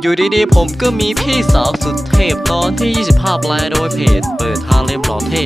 อยู่ดีๆ ผมก็มีพี่สาวสุดเทพตอนที่ 25ปลายโดยเพจ เปิดทางเล่มหล่อเท่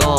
ก็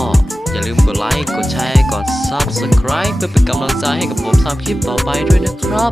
อย่าลืมกดไลค์ กดแชร์ กด Subscribe เพื่อเป็นกำลังใจให้กับผมทำคลิปต่อไปด้วยนะครับ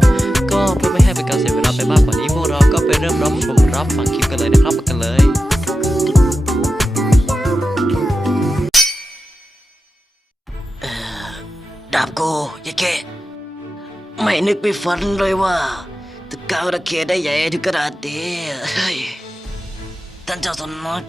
ก็เพื่อไม่ให้เป็นการเสียเวลาไปมากกว่านี้พวกเราก็ไปเริ่มรับชมรับฟังคลิปกันเลยนะครับกันเลยดาบโกยายเกะไม่นึกไม่ฝันเลยว่า จะก้าวระเกได้ใหญ่ถึงกระดาษเดีเฮ้ยท่านเจ้าสำนัก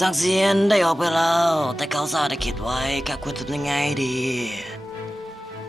สังเซียนได้ออกไปแล้ว แต่เขาซาได้คิดไว้ข้าควรทำยังไงดี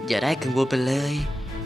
อย่าได้กังวลไปเลย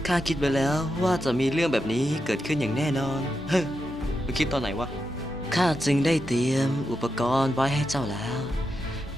ข้าคิดไปแล้วว่าจะมีเรื่องแบบนี้เกิดขึ้นอย่างแน่นอน เฮ้ยมึงคิดตอนไหนวะข้าจึงได้เตรียมอุปกรณ์ไว้ให้เจ้าแล้ว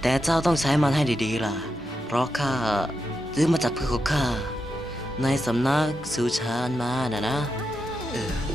แต่เจ้าต้องใช้มันให้ดีๆล่ะ เพราะข้าซื้อมาจากเพื่อนของข้าในสำนักสุชานมานะนะ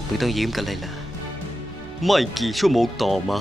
มึงต้องยืมกันเลยล่ะ ไม่กี่ชั่วโมงต่อมา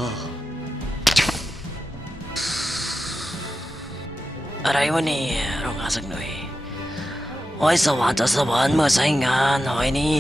อะไรวะเนี่ยลองหาสักหน่อยหอยสว่านจะสว่านเมื่อใช้งานหอยนี้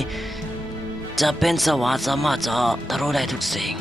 จะเป็นสว่านสามารถเจาะทะลุได้ทุกสิ่ง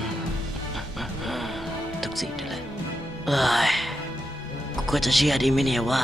ทุกสิ่งนั่นแหละเอ้ยกูควรจะเชื่อดีไหมเนี่ยว่า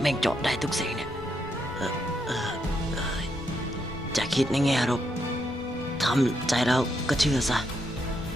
แม่งเจาะได้ทุกสิ่งเนี่ยเออเออเออจะคิดในแง่ลบ ทำใจแล้วก็เชื่อซะ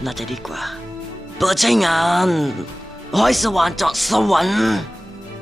น่าจะดีกว่า เปิดใช้งานหอยสว่านเจาะสวรรค์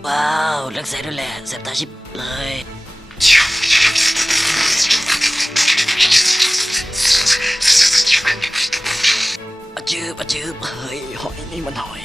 ว้าวเลือกใส่ด้วยแหละเสพตาชิบเลยอจืบอจืบเฮ้ยหอยนี่มันหอย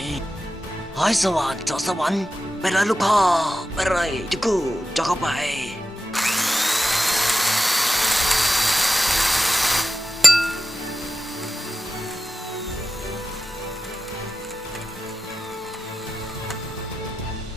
หอยสวรรค์เจาะสวรรค์ไปเลยลูกพ่อไปเลยจุกูเจาะเข้าไป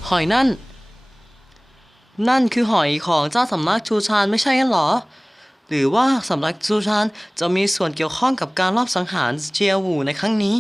หอยนั่น นั่นคือหอยของเจ้าสำนักชูชานไม่ใช่กันหรอ หรือว่าสำนักชูชานจะมีส่วนเกี่ยวข้องกับการลอบสังหารเจียวูในครั้งนี้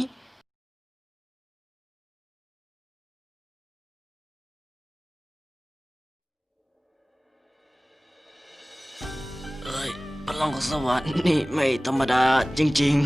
เอ้ยพลังของสวรรค์นี่ไม่ธรรมดาจริง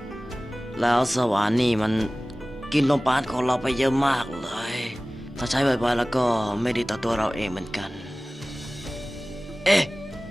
ๆ แล้วสวรรค์นี่มันกินลมปราณของเราไปเยอะมากเลย ถ้าใช้บ่อยๆแล้วก็ไม่ดีต่อตัวเราเองเหมือนกัน เอ๊ะ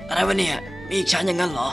อะไรวะเนี่ย มีอีกชั้นอย่างนั้นเหรอ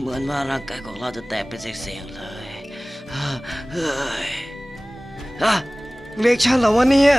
เหมือนว่าร่างกายของเราจะแตกเป็นเสียงๆเลยเฮ้ยฮะเรียกฉันเหรอวะเนี่ย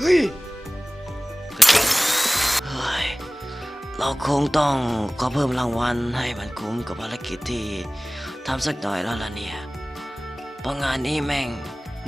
เฮ้ยเฮ้ยเราคงต้องขอเพิ่มรางวัลให้มันคุ้มกับภารกิจที่ทำสักหน่อยแล้วล่ะเนี่ยเพราะงานนี้แม่ง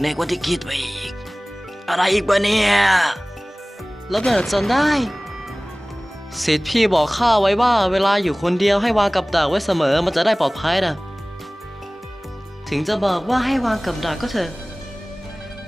หนื่อยกว่าที่คิดไปอีก อะไรอีกวะเนี่ยระเบิดจนได้สิทธิ์พี่บอกข้าไว้ว่าเวลาอยู่คนเดียวให้วางกับดักไว้เสมอมันจะได้ปลอดภัยนะถึงจะบอกว่าให้วางกับดักก็เถอะ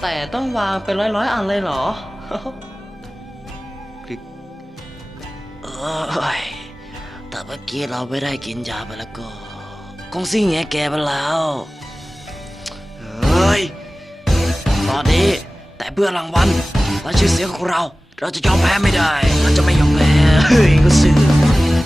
แต่ต้องวางเป็นร้อยร้อยๆอันเลยเหรอเอ้ยแต่เมื่อกี้เราไม่ได้กินยาไปแล้วก็คงซิ่งแงแกไปแล้ว อนนี้ แต่เพื่อรางวัลและชื่อเสียงของเรา เราจะยอมแพ้ไม่ได้ เราจะไม่ยอมแพ้เฮ้ยก็ซื้อ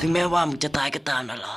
ถึงแม้ว่ามึงจะตายก็ตามนั่นเหรอ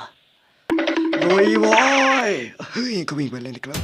ลุยบอยเฮ้ยก็วิ่งไปเลยนะครับ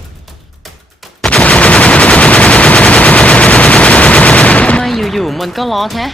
ทำไมอยู่ๆมันก็ร้อนแท้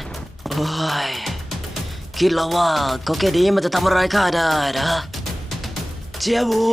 เฮ้ยคิดแล้วว่าก็แค่นี้มันจะทำอะไรข้าได้นะ เจียบู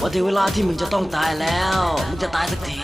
ว่าถึงเวลาที่มึงจะต้องตายแล้ว มึงจะตายสักที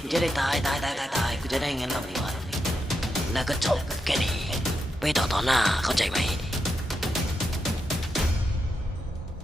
มึงจะได้ตายตายตายตายตายกูจะได้เงินรางวัลแล้วก็จบแค่นี้ไปต่อต่อหน้าเข้าใจไหม